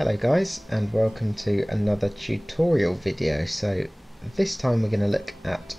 Hello guys and welcome to another tutorial video. So this time we're going to look at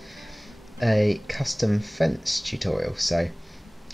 a custom fence tutorial. So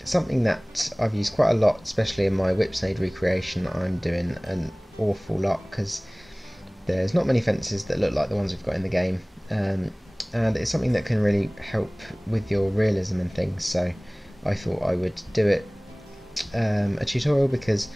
something that I've used quite a lot, especially in my Whipsnade recreation I'm doing an awful lot because there's not many fences that look like the ones we've got in the game um, and it's something that can really help with your realism and things so I thought I would do it um, a tutorial because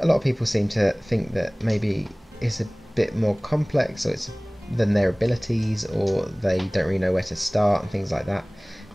a lot of people seem to think that maybe it's a bit more complex or it's than their abilities or they don't really know where to start and things like that.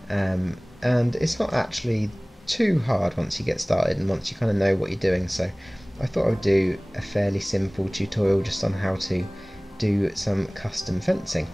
Um, and it's not actually too hard once you get started and once you kind of know what you're doing. So I thought I would do a fairly simple tutorial just on how to do some custom fencing.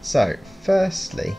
So firstly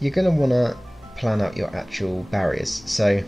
you're going to want to plan out your actual barriers. So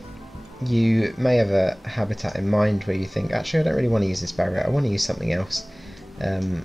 you may have a habitat in mind where you think, actually, I don't really want to use this barrier, I want to use something else, um,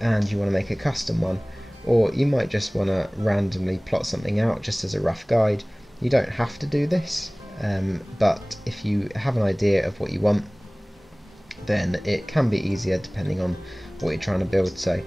and you want to make a custom one. Or you might just want to randomly plot something out just as a rough guide. You don't have to do this, um, but if you have an idea of what you want, then it can be easier depending on what you're trying to build. So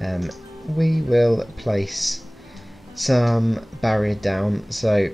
um, we will place some barrier down. So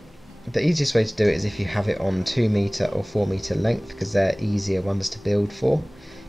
the easiest way to do it is if you have it on 2 meter or 4 meter length because they're easier ones to build for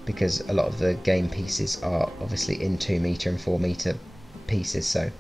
because a lot of the game pieces are obviously in 2 meter and 4 meter pieces so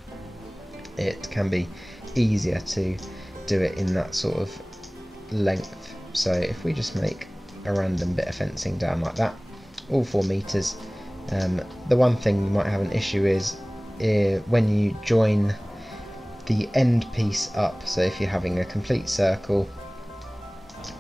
it can be easier to do it in that sort of length. So if we just make a random bit of fencing down like that all 4 meters um, the one thing you might have an issue is uh, when you join the end piece up. So if you're having a complete circle,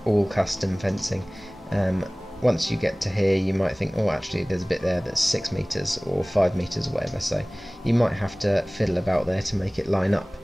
all custom fencing, um, once you get to here you might think oh actually there's a bit there that's 6 meters or 5 meters or whatever. So you might have to fiddle about there to make it line up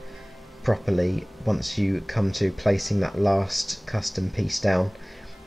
properly once you come to placing that last custom piece down.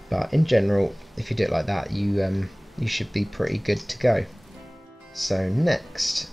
But in general if you do it like that you um, you should be pretty good to go. So next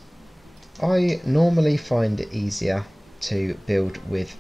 I normally find it easier to build with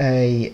a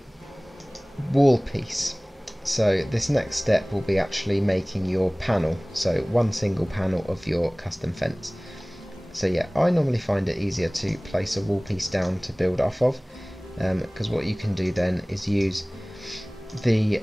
wall piece. So this next step will be actually making your panel, so one single panel of your custom fence. So yeah, I normally find it easier to place a wall piece down to build off of, because um, what you can do then is use the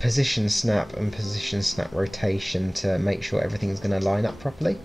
position snap and position snap rotation to make sure everything's going to line up properly,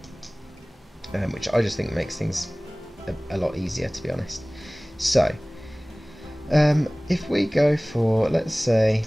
um, which I just think makes things a, a lot easier to be honest. So, um, if we go for, let's say,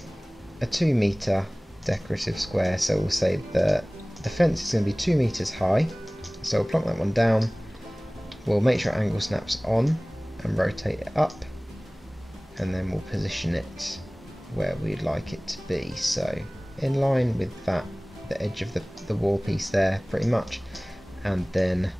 a 2 meter decorative square, so we'll say the, the fence is going to be 2 meters high, so we'll plonk that one down, we'll make sure angle snaps on and rotate it up, and then we'll position it where we'd like it to be, so in line with that, the edge of the, the wall piece there, pretty much, and then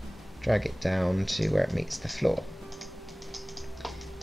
drag it down to where it meets the floor.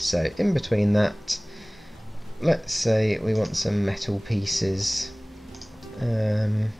So in between that, let's say we want some metal pieces. Um,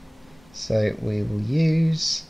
so we will use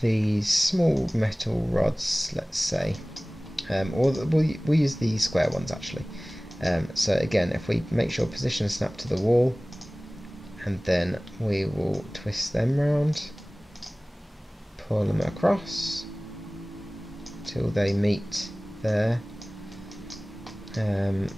these small metal rods, let's say, um, or we'll, we'll use these square ones actually. Um, so again, if we make sure position snap to the wall, and then we will twist them round, pull them across till they meet there. Um,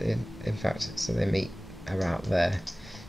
in, fact, so they meet about there.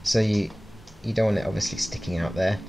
So you you don't want it obviously sticking out there,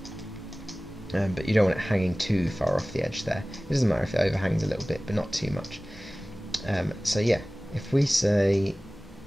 um, but you don't want it hanging too far off the edge there. It doesn't matter if it overhangs a little bit, but not too much. Um, so yeah, if we say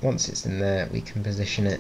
once it's in there, we can position it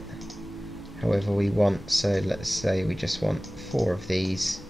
however we want. So let's say we just want four of these,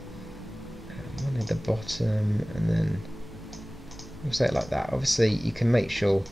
one at the bottom, and then we'll say it like that. Obviously you can make sure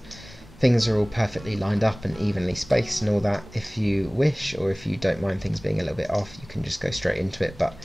things are all perfectly lined up and evenly spaced and all that. If you wish or if you don't mind things being a little bit off you can just go straight into it. But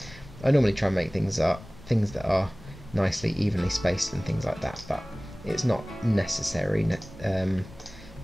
I normally try and make things up things that are nicely evenly spaced and things like that. But it's not necessary um,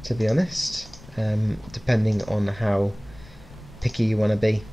to be honest um, depending on how picky you want to be.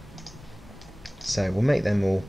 So we'll make them all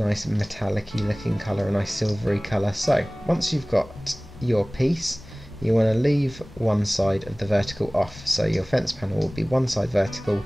a nice metallic looking colour, a nice silvery colour. So once you've got your piece, you want to leave one side of the vertical off. So your fence panel will be one side vertical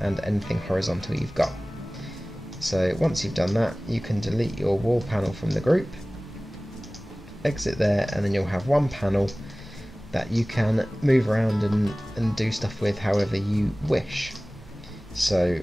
and anything horizontal you've got. So once you've done that, you can delete your wall panel from the group, exit there, and then you'll have one panel that you can move around and, and do stuff with however you wish. So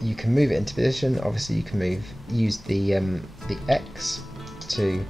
you can move it into position, obviously you can move use the um, the X to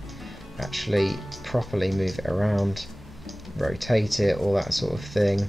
actually properly move it around, rotate it, all that sort of thing.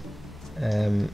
Um,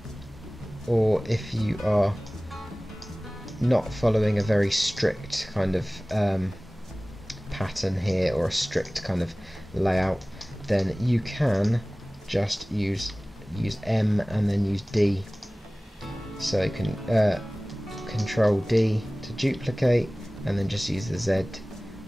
or if you are not following a very strict kind of um, pattern here or a strict kind of layout then you can just use use M and then use D so you can uh, control D to duplicate and then just use the Z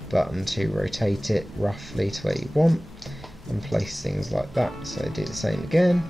button to rotate it roughly to where you want and place things like that. So do the same again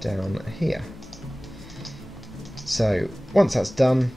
down here. So once that's done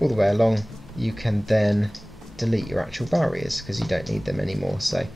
all the way along you can then delete your actual barriers because you don't need them anymore. So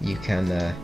you can uh,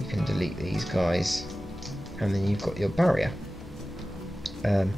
you can delete these guys and then you've got your barrier. Um,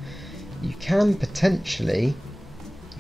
you can potentially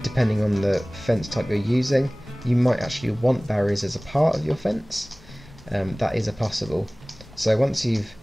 depending on the fence type you're using you might actually want barriers as a part of your fence. Um, that is a possible. So once you've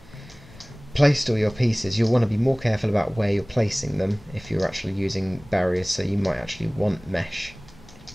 placed all your pieces, you'll want to be more careful about where you're placing them if you're actually using barriers, so you might actually want mesh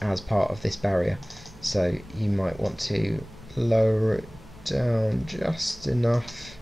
as part of this barrier. So you might want to lower it down just enough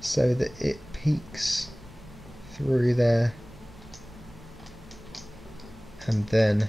so that it peeks through there. And then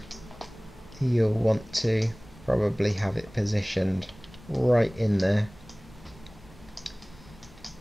you'll want to probably have it positioned right in there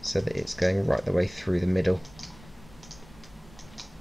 so that it's going right the way through the middle.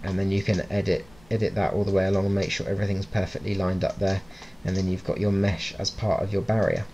And then you can edit edit that all the way along and make sure everything's perfectly lined up there and then you've got your mesh as part of your barrier.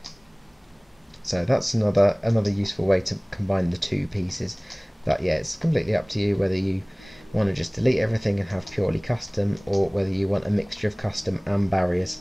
So that's another another useful way to combine the two pieces but yeah it's completely up to you whether you want to just delete everything and have purely custom or whether you want a mixture of custom and barriers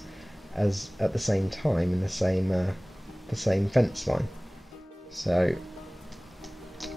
as at the same time in the same uh, the same fence line so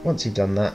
once you've done that,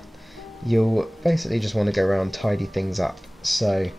you'll basically just want to go around tidy things up. So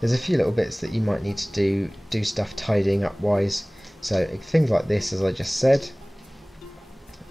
there's a few little bits that you might need to do, do stuff tidying up wise. So things like this, as I just said,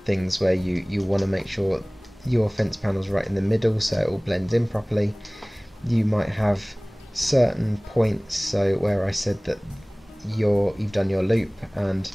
things where you, you want to make sure your fence panel's right in the middle so it all blends in properly. You might have certain points, so where I said that you you've done your loop and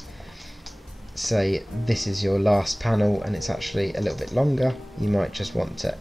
say this is your last panel and it's actually a little bit longer you might just want to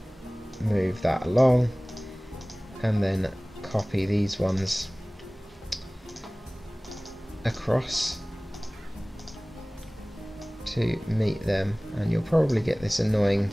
move that along and then copy these ones across to meet them and you'll probably get this annoying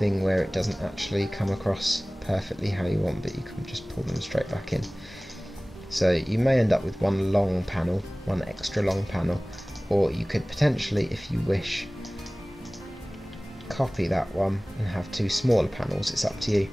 thing where it doesn't actually come across perfectly how you want but you can just pull them straight back in so you may end up with one long panel, one extra long panel or you could potentially, if you wish, copy that one and have two smaller panels, it's up to you.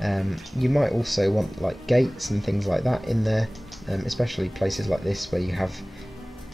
Um, you might also want like gates and things like that in there, um, especially places like this where you have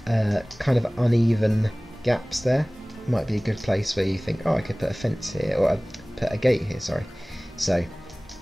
uh, kind of uneven gaps there. Might be a good place where you think, oh, I could put a fence here, or put a gate here, sorry. So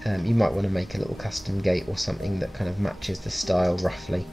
um, you might want to make a little custom gate or something that kind of matches the style roughly,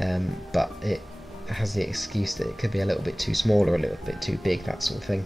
um, but it has the excuse that it could be a little bit too small or a little bit too big, that sort of thing.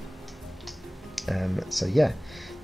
Um, so yeah,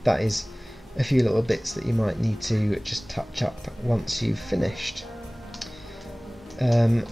that is a few little bits that you might need to just touch up once you've finished. Um,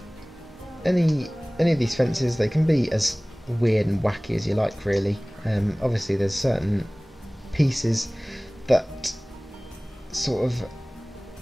any any of these fences, they can be as weird and wacky as you like, really. Um, obviously, there's certain pieces that sort of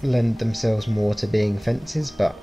lend themselves more to being fences, but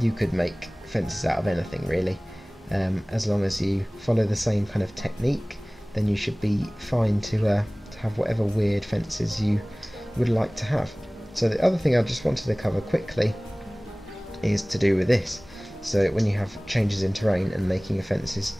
you could make fences out of anything really. Um, as long as you follow the same kind of technique, then you should be fine to, uh, to have whatever weird fences you would like to have. So the other thing I just wanted to cover quickly is to do with this. So when you have changes in terrain and making your fences,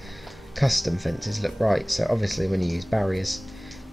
custom fences look right. So obviously when you use barriers,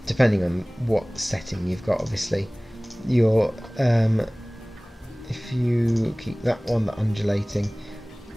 depending on what setting you've got obviously, your um, if you keep that one undulating,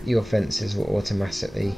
your fences will automatically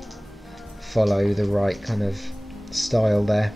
follow the right kind of style there.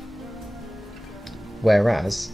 Whereas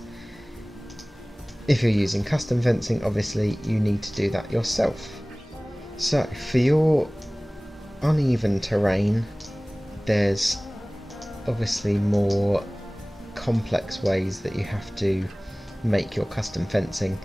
if you're using custom fencing, obviously you need to do that yourself. So for your uneven terrain, there's obviously more complex ways that you have to make your custom fencing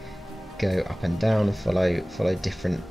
go up and down and follow follow different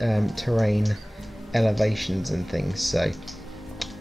um, terrain elevations and things. So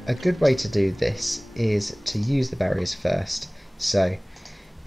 a good way to do this is to use the barriers first. So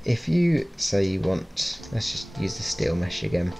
if you say you want let's just use the steel mesh again.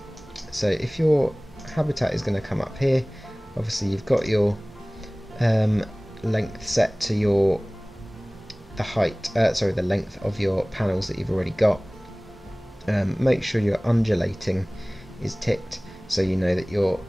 So if your habitat is going to come up here obviously you've got your um, length set to your the height uh, sorry the length of your panels that you've already got. Um, make sure your undulating is ticked so you know that your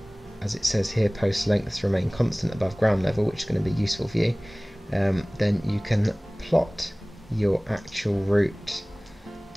as it says here post lengths remain constant above ground level which is going to be useful for you. Um, then you can plot your actual route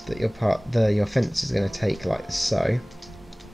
that your part the your fence is going to take like so.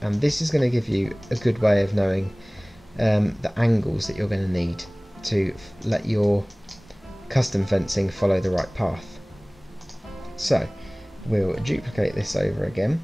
And this is going to give you a good way of knowing um, the angles that you're going to need to let your custom fencing follow the right path. So we'll duplicate this over again.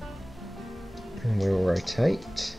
And we'll rotate.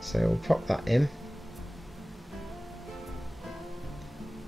So we'll pop that in.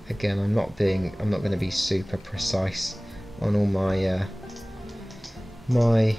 Again I'm not being I'm not going to be super precise on all my uh, my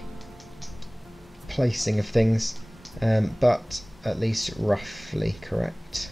placing of things um, but at least roughly correct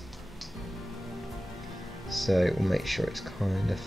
so we'll make sure it's kind of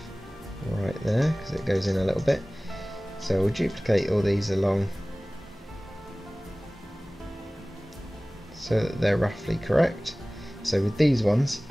right there because it goes in a little bit so we'll duplicate all these along so that they're roughly correct. So with these ones,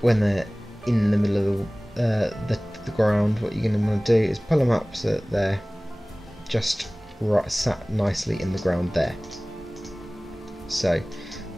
when they're in the middle of the, uh, the, the ground, what you're going to want to do is pull them up so that they're just right, sat nicely in the ground there. So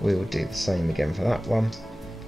we will do the same again for that one.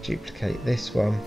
Duplicate this one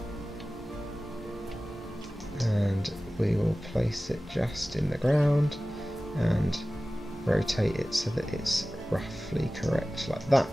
and we will place it just in the ground and rotate it so that it's roughly correct like that.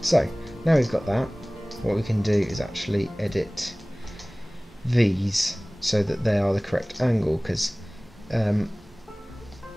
So now we've got that what we can do is actually edit these so that they are the correct angle because um,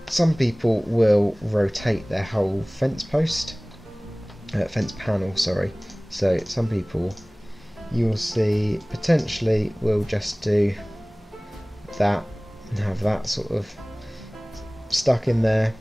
some people will rotate their whole fence post uh, fence panel sorry so some people you'll see potentially we'll just do that and have that sort of stuck in there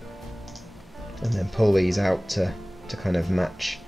and then pull these out to, to kind of match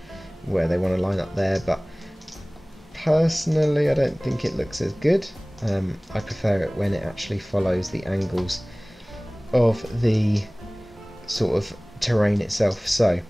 where they want to line up there but personally I don't think it looks as good. Um, I prefer it when it actually follows the angles of the sort of terrain itself. So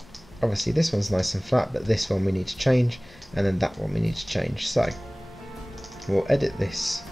obviously this one's nice and flat but this one we need to change and then that one we need to change. So we'll edit this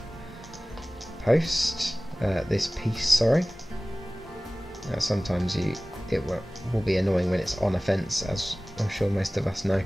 post uh, this piece sorry. Uh, sometimes you it will, will be annoying when it's on a fence as I'm sure most of us know.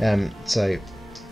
Um, so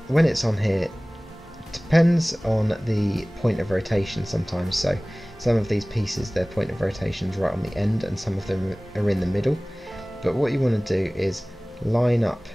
when it's on here depends on the point of rotation sometimes. So some of these pieces their point of rotation is right on the end and some of them are in the middle but what you want to do is line up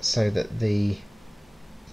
so that the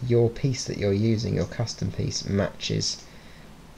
your piece that you're using, your custom piece, matches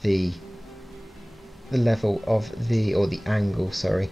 the the level of the or the angle sorry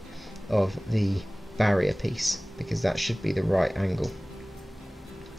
of the barrier piece because that should be the right angle.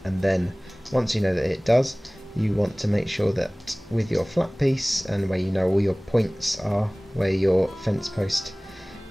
And then once you know that it does you want to make sure that with your flat piece and where you know all your points are where your fence post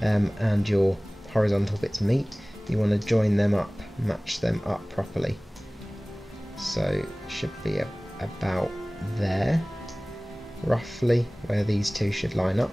um, and your horizontal bits meet you want to join them up match them up properly. So should be a, about there roughly where these two should line up.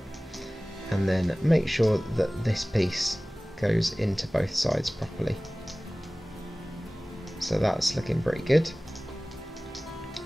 And then make sure that this piece goes into both sides properly. So that's looking pretty good.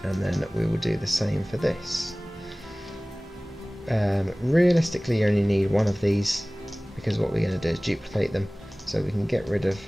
And then we will do the same for this. Um, realistically you only need one of these because what we're going to do is duplicate them. So we can get rid of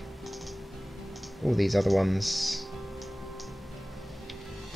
all these other ones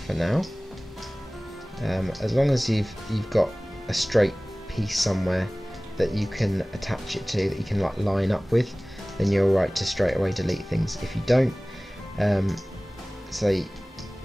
for now. Um, as long as you've you've got a straight piece somewhere that you can attach it to that you can like line up with then you're alright to straight away delete things. If you don't um, say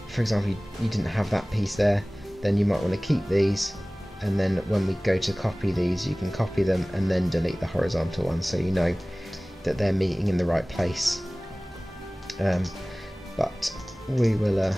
for example you, you didn't have that piece there then you might want to keep these and then when we go to copy these you can copy them and then delete the horizontal ones so you know that they're meeting in the right place. Um, but we will uh,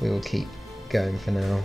we will keep going for now.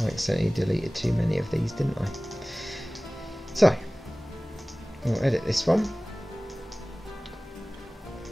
I accidentally deleted too many of these, didn't I? So, we'll edit this one.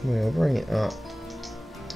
We'll bring it up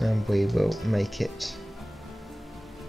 and we will make it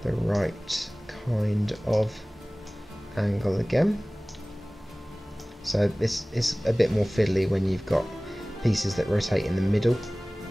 the right kind of angle again. So this is a bit more fiddly when you've got pieces that rotate in the middle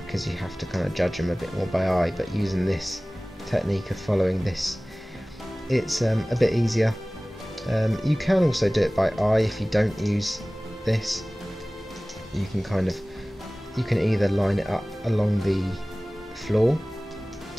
because you have to kind of judge them a bit more by eye but using this technique of following this it's um, a bit easier. Um, you can also do it by eye if you don't use this. You can kind of you can either line it up along the floor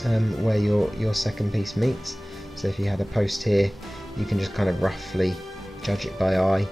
um, where your your second piece meets. So if you had a post here, you can just kind of roughly judge it by eye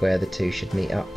where the two should meet up.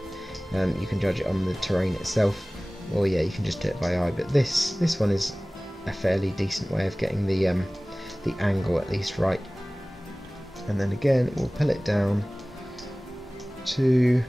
Um, you can judge it on the terrain itself, or yeah, you can just do it by eye. But this this one is a fairly decent way of getting the um, the angle at least right. And then again, we'll pull it down to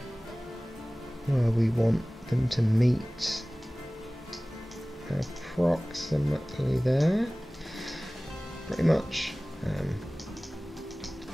where we want them to meet approximately there pretty much um,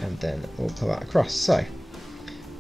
and then we'll pull that across. So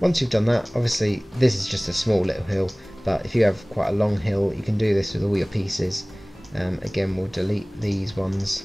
once you've done that obviously this is just a small little hill but if you have quite a long hill you can do this with all your pieces. Um, again we'll delete these ones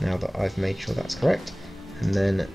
now that I've made sure that's correct. And then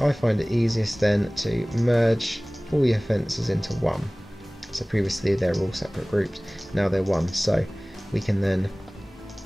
I find it easiest then to merge all your fences into one. So previously they were all separate groups. Now they're one. So we can then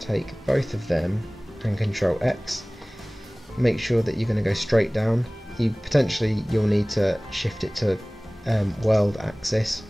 take both of them and control X make sure that you're going to go straight down. You potentially you'll need to shift it to um, world axis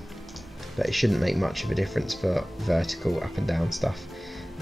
but it shouldn't make much of a difference for vertical up and down stuff.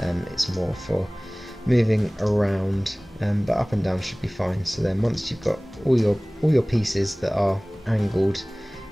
Um, it's more for moving around um, but up and down should be fine. So then once you've got all your all your pieces that are angled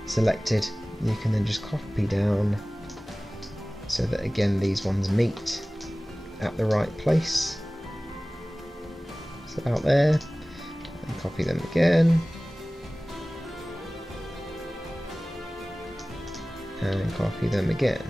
selected you can then just copy down so that again these ones meet at the right place so out there. And copy them again. And copy them again.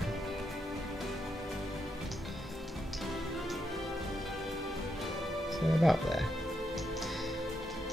So about there.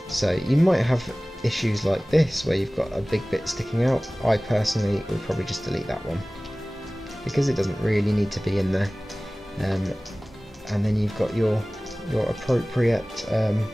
So you might have issues like this where you've got a big bit sticking out. I personally would probably just delete that one. Because it doesn't really need to be in there. Um, and then you've got your your appropriate um,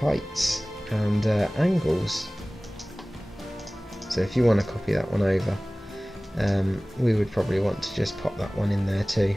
heights and uh, angles. So if you want to copy that one over um, we would probably want to just pop that one in there too.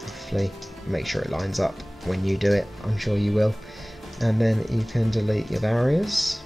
Roughly make sure it lines up when you do it I'm sure you will. And then you can delete your barriers.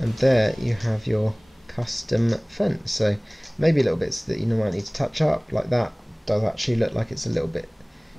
And there you have your custom fence. So maybe a little bits that you might need to touch up like that does actually look like it's a little bit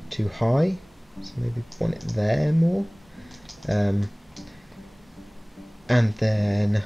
too high. So maybe want it there more. Um, and then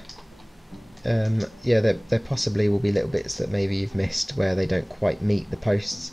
um, yeah there, there possibly will be little bits that maybe you've missed where they don't quite meet the posts.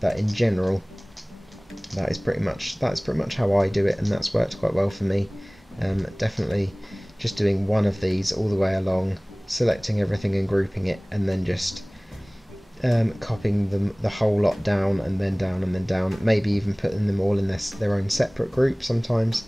But in general that is pretty much that's pretty much how I do it and that's worked quite well for me. Um, definitely just doing one of these all the way along, selecting everything and grouping it, and then just um, copying them the whole lot down and then down and then down. Maybe even putting them all in their, their own separate group sometimes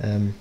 um,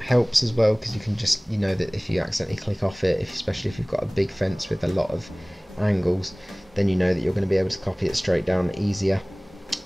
helps as well because you can just you know that if you accidentally click off it, if, especially if you've got a big fence with a lot of angles, then you know that you're going to be able to copy it straight down easier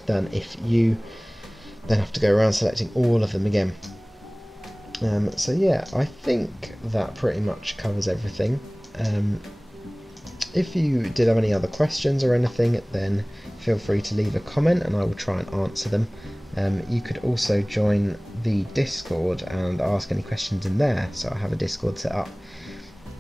than if you then have to go around selecting all of them again. Um, so yeah, I think that pretty much covers everything. Um, if you did have any other questions or anything, then feel free to leave a comment and I will try and answer them. Um, you could also join the Discord and ask any questions in there. So I have a Discord set up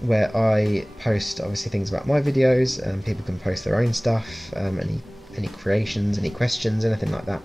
where I post obviously things about my videos and people can post their own stuff, um, any any creations, any questions, anything like that.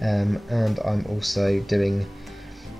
Um, and I'm also doing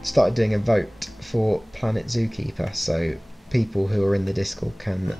started doing a vote for Planet Zookeeper, so people who are in the Discord can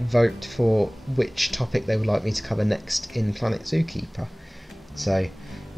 vote for which topic they would like me to cover next in Planet Zookeeper. So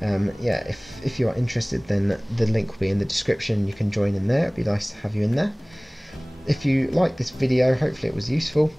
um, yeah, if, if you are interested, then the link will be in the description. You can join in there. It'd be nice to have you in there. If you like this video, hopefully it was useful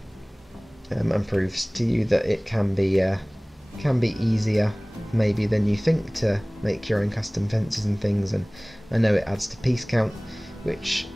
um, and proves to you that it can be uh, can be easier maybe than you think to make your own custom fences and things. And I know it adds to piece count, which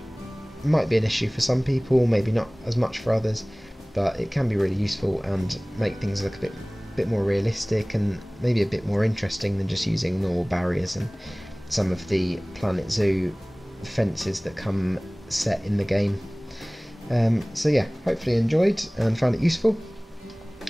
might be an issue for some people, maybe not as much for others, but it can be really useful and make things look a bit bit more realistic and maybe a bit more interesting than just using normal barriers and some of the Planet Zoo fences that come set in the game. Um, so yeah, hopefully you enjoyed and found it useful.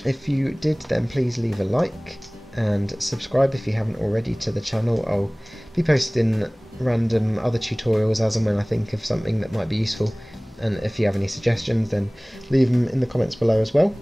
If you did, then please leave a like and subscribe if you haven't already to the channel. I'll be posting random other tutorials as and when I think of something that might be useful. And if you have any suggestions, then leave them in the comments below as well.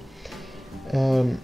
Um,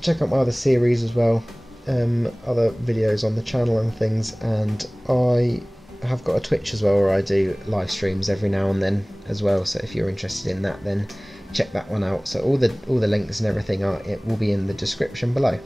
check out my other series as well, um, other videos on the channel and things. And I have got a Twitch as well where I do live streams every now and then as well. So if you're interested in that, then check that one out. So all the all the links and everything are it will be in the description below.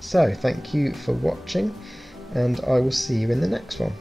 So thank you for watching, and I will see you in the next one.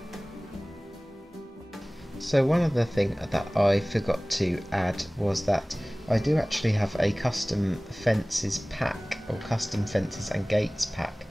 So one other thing that I forgot to add was that I do actually have a custom fences pack, or custom fences and gates pack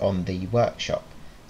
on the workshop.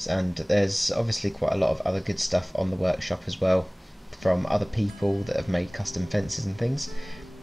And there's obviously quite a lot of other good stuff on the workshop as well from other people that have made custom fences and things.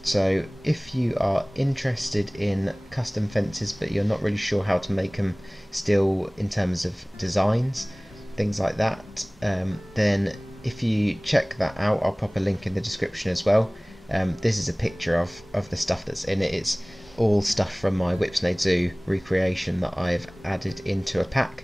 So if you are interested in custom fences but you're not really sure how to make them still in terms of designs, things like that, um, then if you check that out, I'll pop a link in the description as well. Um, this is a picture of, of the stuff that's in it. It's all stuff from my Whipsnade Zoo recreation that I've added into a pack.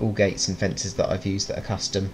All gates and fences that I've used that are custom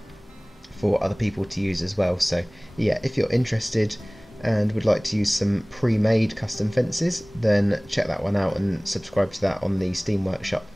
for other people to use as well. So yeah, if you're interested, and would like to use some pre-made custom fences, then check that one out and subscribe to that on the Steam Workshop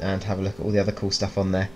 and have a look at all the other cool stuff on there.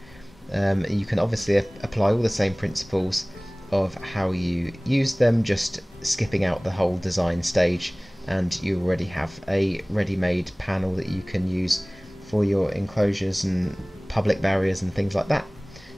Um, you can obviously apply all the same principles of how you use them, just skipping out the whole design stage and you already have a ready-made panel that you can use for your enclosures and public barriers and things like that.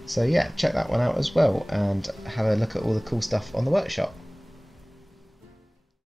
So yeah, check that one out as well and have a look at all the cool stuff on the workshop.